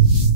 you